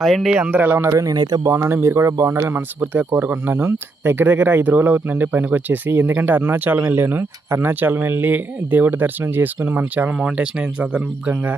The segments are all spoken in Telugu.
హాయ్ అండి అందరూ ఎలా ఉన్నారు? నేనైతే బాగున్నాను. మీరు కూడా బాగుండాలని మనస్ఫూర్తిగా కోరుకుంటున్నాను. దగ్గర దగ్గర ఐదు రోజులు అవుతుందండి పనికి వచ్చేసి ఎందుకంటే అరుణాచలం వెళ్ళాను. అరుణాచలం వెళ్ళి దేవుడి దర్శనం చేసుకుని మన చాలా మౌంటేషన్ అయిన సందర్భంగా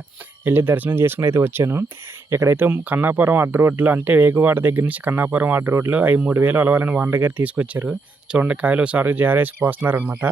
వెళ్ళి దర్శనం చేసుకుని అయితే వచ్చాను. ఇక్కడైతే కన్నాపురం అడ్డ రోడ్లో అంటే వేగువాడ దగ్గర నుంచి కన్నాపురం అడ్డ రోడ్లో అవి మూడు వేలు అలవాలని వంద గారు తీసుకొచ్చారు. చూడండి కాయలు ఒకసారి జారేసి పోస్తున్నారనమాట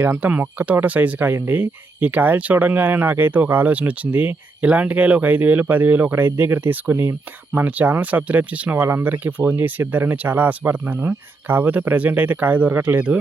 ఇదంతా మొక్క తోట సైజు కాయ అండి ఈ కాయలు చూడంగానే నాకైతే ఒక ఆలోచన వచ్చింది. ఇలాంటి కాయలు ఒక ఐదు వేలు పదివేలు ఒక రైతు దగ్గర తీసుకుని మన ఛానల్ సబ్స్క్రైబ్ చేసిన వాళ్ళందరికీ ఫోన్ చేసి ఇద్దరని చాలా ఆశపడుతున్నాను. కాకపోతే ప్రజెంట్ అయితే కాయ దొరకట్లేదు.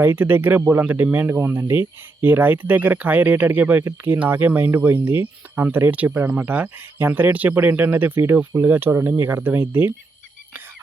రైతు దగ్గర బుల్ అంత డిమాండ్గా ఉందండి. ఈ రైతు దగ్గర కాయ రేట్ అడిగేపటికి నాకే మైండ్ పోయింది. అంత రేట్ చెప్పాడు అనమాట ఎంత రేట్ చెప్పాడు ఏంటనేది వీడియో ఫుల్గా చూడండి మీకు అర్థమైద్ది.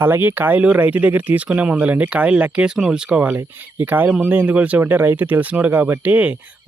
అలాగే కాయలు రైతు దగ్గర తీసుకునే ముందలండి కాయలు లెక్కేసుకుని ఒలుచుకోవాలి ఈ కాయలు ముందే ఎందుకు ఒలిచామంటే రైతు తెలిసినోడు కాబట్టి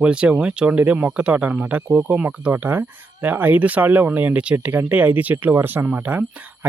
ఒలిచాము. చూడండి ఇదే మొక్క తోట అనమాట కోకో మొక్క తోట. ఐదు సార్లే ఉన్నాయండి చెట్టు అంటే ఐదు చెట్లు వరుస అనమాట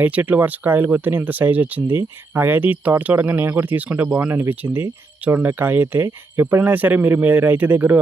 ఐదు చెట్లు వరుస కాయలు కొత్తని ఇంత సైజు వచ్చింది. నాకైతే ఈ తోట చూడంగా నేను కూడా తీసుకుంటే బాగుంది అనిపించింది. చూడండి కాయ అయితే ఎప్పుడైనా సరే మీరు మీ రైతు దగ్గర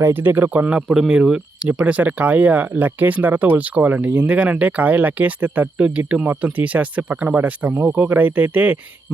రైతు దగ్గర కొన్నప్పుడు మీరు ఎప్పుడైనా సరే కాయ లెక్కేసిన తర్వాత ఒలుచుకోవాలండి ఎందుకనంటే కాయ లెక్కేస్తే తట్టు గిట్టు మొత్తం తీసేస్తే పక్కన పడేస్తాము. ఒక్కొక్క రైతు అయితే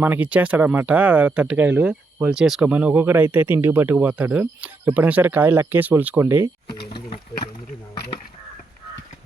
మనకి ఇచ్చేస్తాడనమాట తట్టుకాయలు ఒలిచేసుకోమని. ఒక్కొక్క రైతు అయితే ఇంటికి పట్టుకుపోతాడు. ఎప్పుడైనా సరే కాయ లెక్కేసి ఒలుచుకోండి ఎనిమిది ముప్పై తొమ్మిది నలభై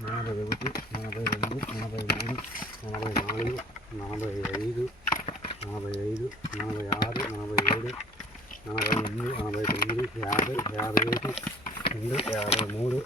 నలభై ఒకటి నలభై రెండు నలభై మూడు నలభై నాలుగు నలభై ఐదు నలభై ఐదు నలభై ఆరు నలభై ఏడు నలభై ఎనిమిది నలభై తొమ్మిది యాభై యాభై ఒకటి రెండు యాభై మూడు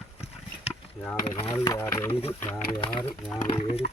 యాభై నాలుగు యాభై ఐదు యాభై ఆరు యాభై ఏడు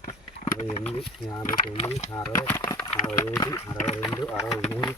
అరవై ఎనిమిది యాభై తొమ్మిది అరవై అరవై ఒకటి అరవై రెండు అరవై మూడు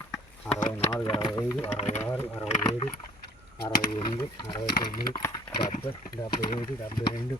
అరవై నాలుగు అరవై ఐదు అరవై ఆరు అరవై ఏడు అరవై ఎనిమిది అరవై తొమ్మిది డెబ్బై డెబ్బై ఏడు డెబ్బై రెండు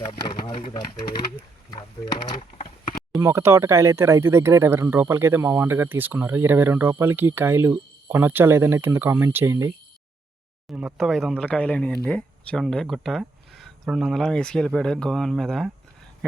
డెబ్బై నాలుగు డెబ్బై ఐదు డెబ్బై ఆరు. ఈ మొక్క తోటకాయలు అయితే రైతు దగ్గర ఇరవై రెండు రూపాయలకి అయితే మా ఓనర్ గారు తీసుకున్నారు. ఇరవై రెండు రూపాయలకి ఈ కాయలు కొనొచ్చా లేదనేది కింద కామెంట్ చేయండి. మొత్తం ఐదు వందల కాయలు అయినాయండి చూడండి గుట్ట. రెండు వందల వేసుకెళ్ళిపోయాడు గోవన్ మీద.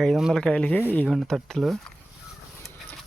ఐదు వందల కాయలకి ఇగోండి తట్టులు.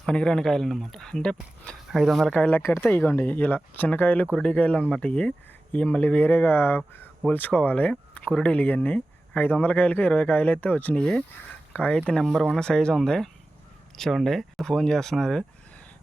పనికిరాని కాయలు అనమాట అంటే ఐదు వందల కాయలు లెక్కెడితే ఇగోండి ఇలా చిన్న కాయలు కురుడి కాయలు అనమాట ఇవి. ఇవి మళ్ళీ వేరేగా ఒలుచుకోవాలి కురుడీలు ఇవన్నీ. ఐదు వందల కాయలకి ఇరవై కాయలు అయితే వచ్చినాయి. కాయ అయితే నెంబర్ వన్ సైజు ఉంది. చూడండి ఫోన్ చేస్తున్నారు.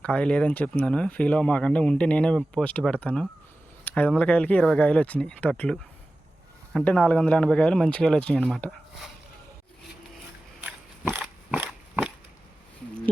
కాయ లేదని చెప్తున్నాను. ఫీల్ అవ్వమాకండి. ఉంటే నేనే పోస్ట్ పెడతాను. ఐదు వందల కాయలకి ఇరవై కాయలు వచ్చినాయి తట్లు. అంటే నాలుగు వందల ఎనభై కాయలు మంచి కాయలు వచ్చినాయి అనమాట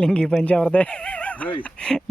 లింగి పంచి ఎవరిదే?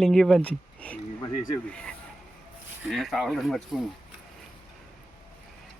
లింగి పంచి.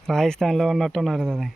రాజస్థాన్లో ఉన్నట్టున్నారు కదా.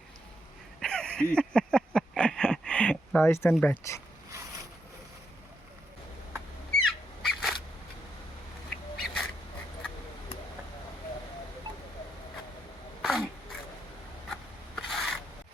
రాజస్థాన్ బ్యాచ్.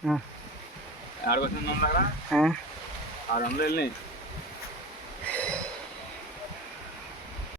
ఆ, ఆడకొచ్చింది ఉందా ఆ. ఆరు వందలు వెళ్ళినాయి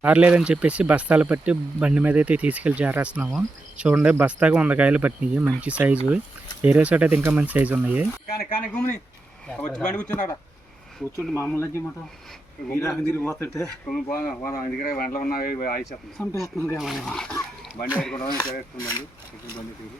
కారు లేదని చెప్పేసి బస్తాలు పట్టి బండి మీద అయితే తీసుకెళ్ళి చేరేస్తున్నాము చూడండి బస్తాకు వంద కాయలు పట్టినాయి. మంచి సైజు. వేరే చోట అయితే ఇంకా మంచి సైజు ఉన్నాయి. కూర్చుంటే మామూలు తిరిగిపోతుంటే అందుకే వంటలు చంపేస్తుంది బండి బండి తిరిగి.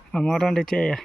అంటే ఇచ్చేయ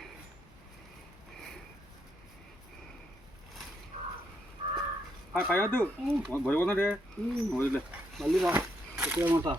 పై వద్దు వదిలే మళ్ళీ రా ఎక్కడేమంటా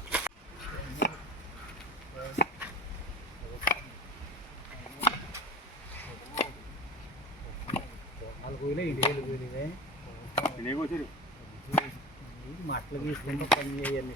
మట్టలు తీసుకుంటే పని చేయాలి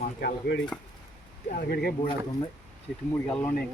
మనకి అలగడి అలగడికే బోడాడుతుంది చెట్టు మూడు గెలలు ఉన్నాయి.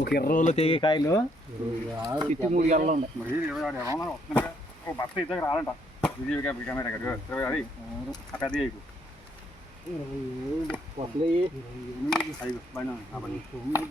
ఒక ఇరవై రోజులు తెగే కాయలు. చెట్టు మూడు గెలలు బస్త అయితే రాలంట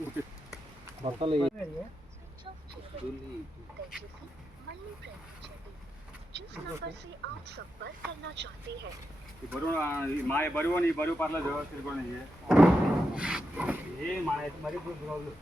పెద్ద. బట్టలు जिस नंबर से आप संपर्क करना चाहते हैं ఈ బరువు ఆ, ఈ మా బరువు అని ఈ బరువు పర్లేదు తిరుగుకోండి ఏ మన అయితే మరీ రోజులు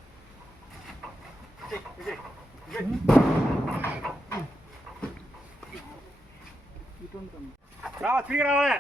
రావా తిరిగి రావాలి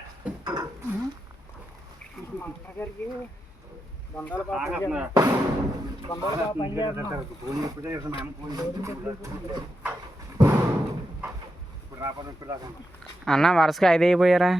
ఆగట్లా. ఫోన్ ఇప్పుడే చేస్తున్నా, అమ్మ ఫోన్ చేస్తుంది. ఇప్పుడు రాపడం ఇప్పుడు దాకా అన్న వరుసగా ఐదు అయిపోయారా.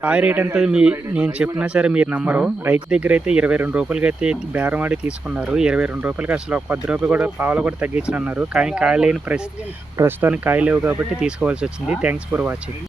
కాయ రేట్ ఎంత? మీ నేను చెప్పినా సరే మీరు నమ్మరు. రైతు దగ్గర అయితే ఇరవై రెండు రూపాయలకి అయితే బేరం ఆడి తీసుకున్నారు. ఇరవై రెండు రూపాయలకి అసలు ఒక పది రూపాయలు కూడా పావులు కూడా తగ్గించిన అన్నారు కానీ కాయ లేని ప్రస్తుతానికి కాయ లేవు కాబట్టి తీసుకోవాల్సి వచ్చింది. Thanks for watching.